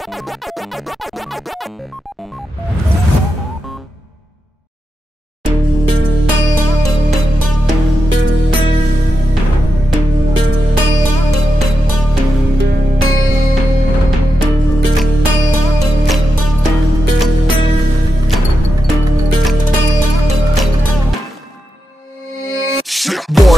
Ha ha ha!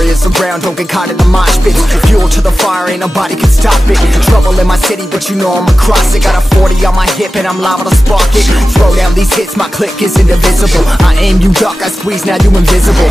Warriors around, don't get caught in the mosh pit. Fuel to the fire, ain't nobody can stop it. Trouble in my city, but you know I'm across it. Got a 40 on my hip and I'm liable to spark it. Throw down these hits, my click is indivisible. I aim, you duck, I squeeze, now you invisible.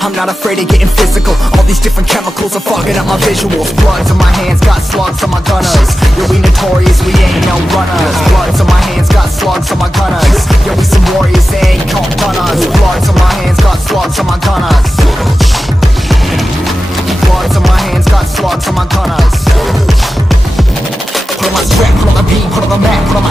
I'm not afraid of getting physical. All these different chemicals are fogging up my visuals. Bloods on my hands, got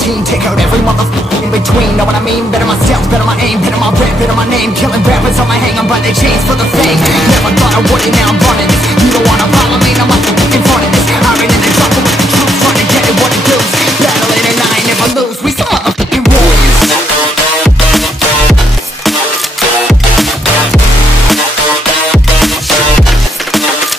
team Take out every motherfucker in between, know what I mean? Better myself, better my aim, better my rap, better my name. Killing rappers on my hang, I'm by their chains for the fame. Never thought I would it, now I'm running. You don't wanna follow me, I'm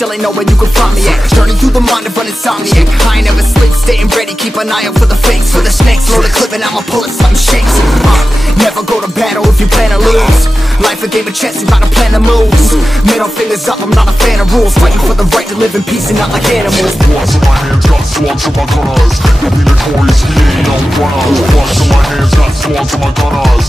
still ain't know where you can find me at. Journey through the mind of an insomniac. I ain't never sleep, staying ready, keep an eye out for the fakes For the snakes, load a clip and I'ma pull it, something shakes. Uh, Never go to battle if you plan to lose. Life a game of chess, you gotta plan the moves Middle fingers up, I'm not a fan of rules. Fighting for the right to live in peace and not like animals. Bloods in my hands, got slugs in my gunners? Yo, we notorious, we ain't no runners. Bloods in my hands, got slugs in my gunners?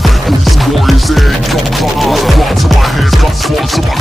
We warriors, they ain't no gunners Bloods in my hands, got slugs in my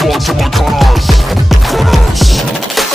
got my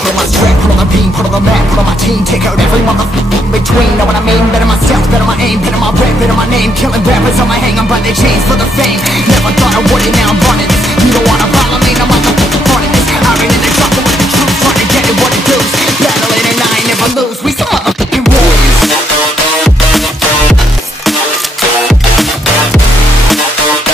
Put on my strap, put on the beam, put on the map, put on my team. Take out every motherfucker in between, know what I mean? Better myself, better my aim, better my rap, better my name. Killing rappers on my hang, I'm by their chains for the fame